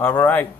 All right,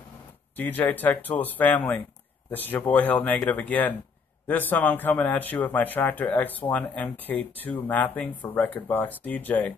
DJ Tech Tools family, this is your boy Hell Negative again. This time I'm coming at you with my Traktor X1 MK2 mapping for Rekordbox DJ.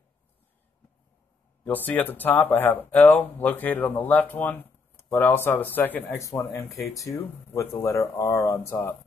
You'll see at the top I have L located on the left one, but I also have a second X1 MK2 with the letter R on top.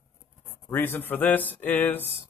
Reason for this is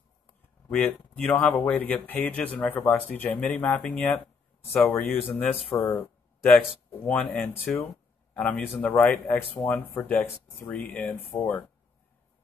we you don't have a way to get pages in Rekordbox DJ MIDI mapping yet, so we're using this for decks 1 and 2, and I'm using the right X1 for decks 3 and 4.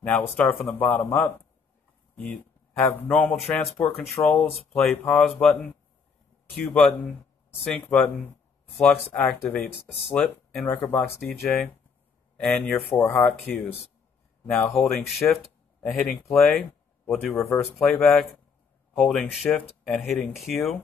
Now we'll start from the bottom up. You have normal transport controls, play pause button, cue button, sync button, flux activates slip in Rekordbox DJ, and your four hot cues. Now holding shift and hitting play will do reverse playback. Holding shift and hitting cue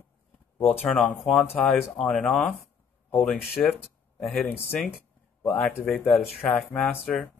will turn on quantize on and off. Holding shift and hitting sync will activate that as track master.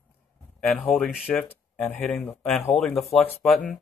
And holding shift and hitting the, and holding the flux button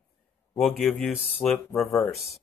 will give you slip reverse.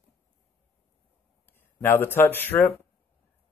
Now the touch strip,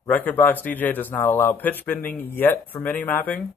Rekordbox DJ does not allow pitch bending yet for MIDI mapping,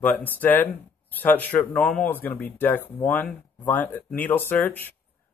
but instead touch strip normal is going to be deck 1 needle search.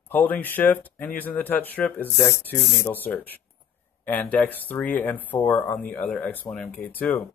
Holding shift and using the touch strip is deck 2 needle search. And decks 3 and 4 on the other X1 MK2.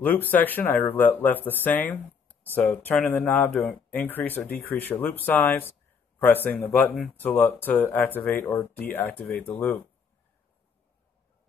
Loop section I left the same. So turning the knob to increase or decrease your loop size. Pressing the button to, to activate or deactivate the loop.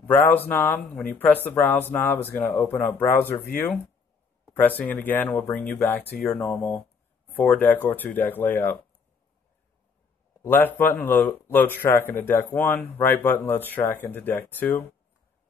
Browse knob, when you press the browse knob, it's going to open up browser view Pressing it again will bring you back to your normal four deck or two deck layout. Left button lo loads track into deck 1, right button loads track into deck 2.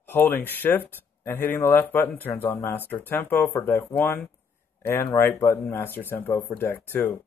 Holding shift and hitting the left button turns on master tempo for deck 1 and right button master tempo for deck 2.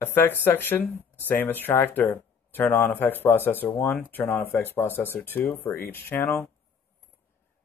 Effects section, same as Traktor. Turn on effects processor 1, turn on effects processor 2 for each channel.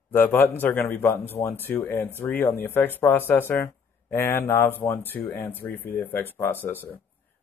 The buttons are going to be buttons 1, 2, and 3 on the effects processor, and knobs 1, 2, and 3 for the effects processor.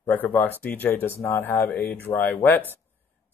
Rekordbox DJ does not have a dry wet,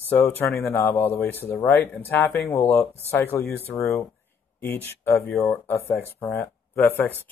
so turning the knob all the way to the right and tapping will uh, cycle you through each of your effects, effects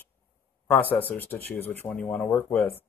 processors to choose which one you want to work with.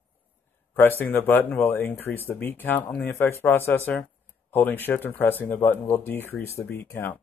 Pressing the button will increase the beat count on the effects processor. Holding shift and pressing the button will decrease the beat count.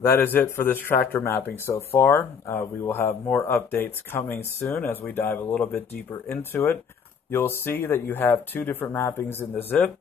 that is it for this Traktor mapping so far. Uh, we will have more updates coming soon as we dive a little bit deeper into it. You'll see that you have two different mappings in the zip.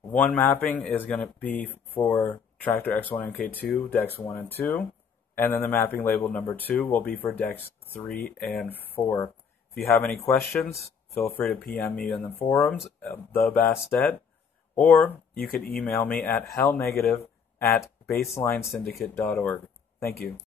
One mapping is going to be for Traktor X1 MK2, decks 1 and 2. And then the mapping label number 2 will be for decks 3 and 4. If you have any questions, feel free to PM me in the forums, uh, the Bastet, or you could email me at hellnegative at baselinesyndicate.org. Thank you.